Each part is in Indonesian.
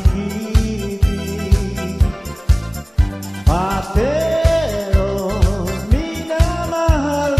pag-ibig. Mateo, minamahal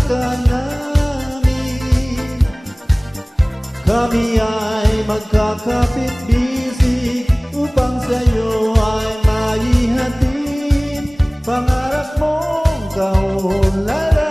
Kami ay magkakapit busy Upang sa'yo ay maihatid. Pangarap mong kaunlalan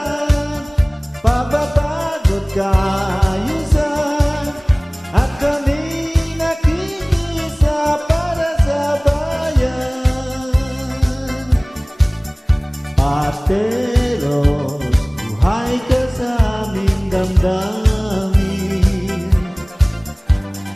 Asteros Duhai kesamin damdamin.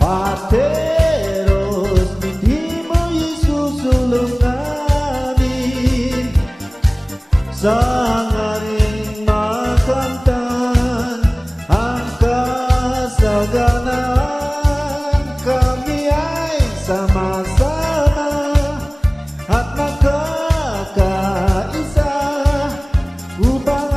Asteros Midimo Yesus ulung Sangarin makam tan Angka saganan Kami ay sama-sama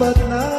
but now